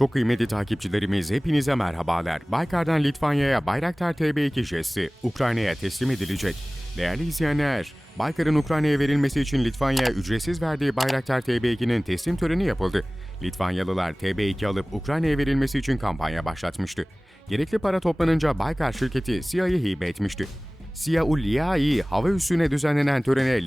Çok kıymetli takipçilerimiz hepinize merhabalar. Baykar'dan Litvanya'ya Bayraktar TB2 jesti Ukrayna'ya teslim edilecek. Değerli izleyenler, Baykar'ın Ukrayna'ya verilmesi için Litvanya'ya ücretsiz verdiği Bayraktar TB2'nin teslim töreni yapıldı. Litvanyalılar TB2 alıp Ukrayna'ya verilmesi için kampanya başlatmıştı. Gerekli para toplanınca Baykar şirketi SİA'yı hibe etmişti. Sia Uliai hava üssüne düzenlenen törene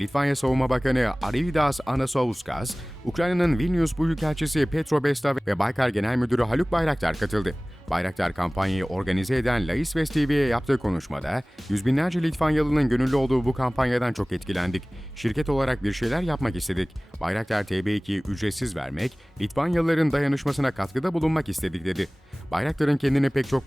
Litvanya Savunma Bakanı Arvydas Anasauskas, Ukrayna'nın Vilnius Büyükelçisi Petro Besta ve Baykar Genel Müdürü Haluk Bayraktar katıldı. Bayraktar kampanyayı organize eden Lais West TV'ye yaptığı konuşmada, yüz binlerce Litvanyalı'nın gönüllü olduğu bu kampanyadan çok etkilendik. Şirket olarak bir şeyler yapmak istedik. Bayraktar TB2'yi ücretsiz vermek, Litvanyalıların dayanışmasına katkıda bulunmak istedik dedi. Bayraktar'ın kendini pek çok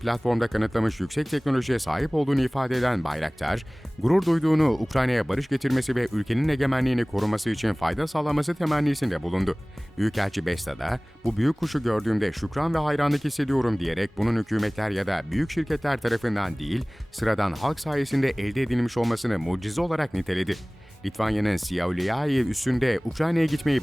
platformda kanıtlamış yüksek teknolojiye sahip olduğunu ifade eden Bayraktar, gurur duyduğunu Ukrayna'ya barış getirmesi ve ülkenin egemenliğini koruması için fayda sağlaması temennisinde bulundu. Büyükelçi Besta da, bu büyük kuşu gördüğümde şükran ve hayranlık hissediyorum diyerek bunun hükümetler ya da büyük şirketler tarafından değil, sıradan halk sayesinde elde edilmiş olmasını mucize olarak niteledi. Litvanya'nın Siauliai üssünde Ukrayna'ya gitmeyi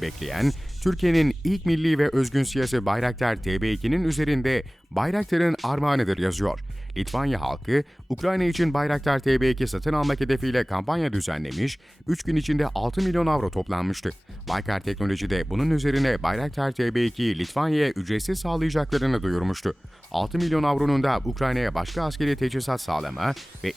bekleyen, Türkiye'nin ilk milli ve özgün siyasi Bayraktar TB2'nin üzerinde Bayraktar'ın armağanıdır yazıyor. Litvanya halkı, Ukrayna için Bayraktar TB2 satın almak hedefiyle kampanya düzenlemiş, 3 gün içinde 6 milyon avro toplanmıştı. Baykar Teknoloji de bunun üzerine Bayraktar TB2'yi Litvanya'ya ücretsiz sağlayacaklarını duyurmuştu. 6 milyon avronun da Ukrayna'ya başka askeri teçhizat sağlama ve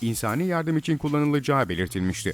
insani yardım için kullanılacağı belirtilmişti.